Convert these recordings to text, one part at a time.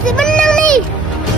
pasti menang nih.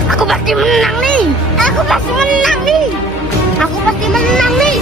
Aku pasti menang nih. Aku pasti menang nih. Aku pasti menang nih.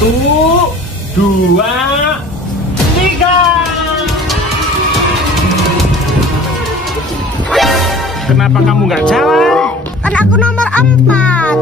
Satu, dua, tiga. Kenapa kamu nggak jawab? Kan aku nomor empat.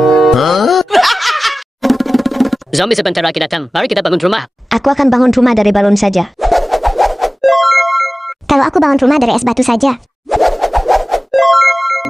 Zombie sebentar lagi datang. Mari kita bangun rumah. Aku akan bangun rumah dari balon saja. Kalau aku bangun rumah dari es batu saja.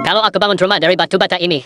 Kalau aku bangun rumah dari batu bata ini.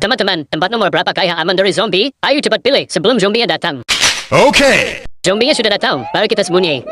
Teman-teman, tempat nomor berapakah yang aman dari zombie? Ayo cepat pilih sebelum zombinya datang. Okay. Zombinya sudah datang. Mari kita sembunyi.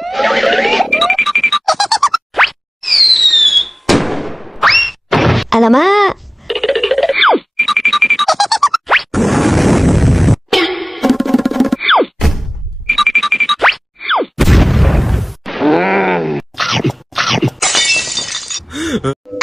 Alamak,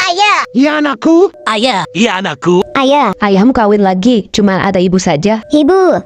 Ayah, Iya anakku. Ayah. Iya anakku. ayah, ayahmu kawin lagi, cuma ada ibu saja. ibu,